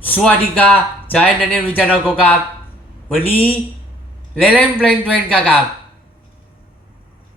Suadika, jaya Daniel Wijanoko Cup, Beni, Lelen plan Twain Kakap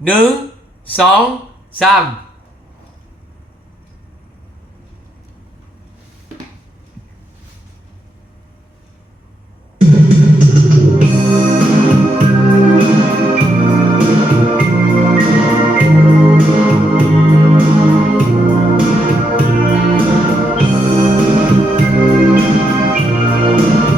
1, 2, 3.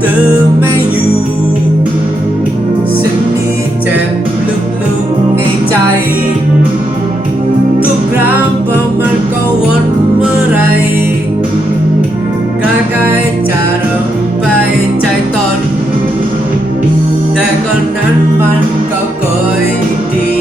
เติมไม่อยู่ ฉันมีเจ็บลึกๆในใจ ทุกรั้มันก็วนเมื่อไรใกล้ๆจะริ่ไปใจตน แต่ก่นนั้นมันก็ก่อยดี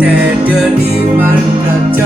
แต่เดือนนี้มันกระจ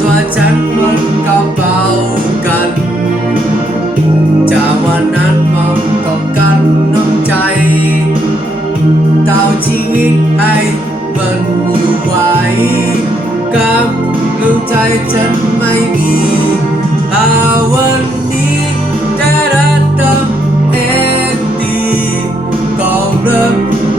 ตัวฉันมันก็เบากัน จากวันนั้นมองต่อกันน้ำใจเต่าชีวิตให้มันอยู่ไหวกับดวงใจฉันไม่มี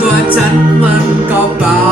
ตัวฉันมันก็เบา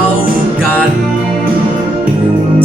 กัน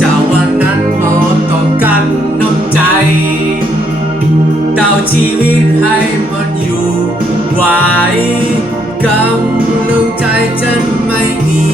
จาวันนั้นมองต่อกันน้ำใจ เต่าชีวิตให้มันอยู่ไหวกำลังใจฉันไม่มี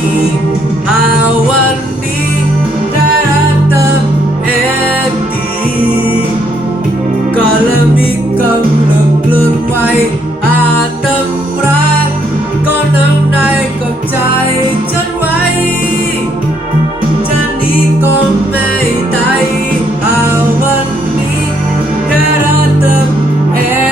อาวัน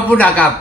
อบคุณกับ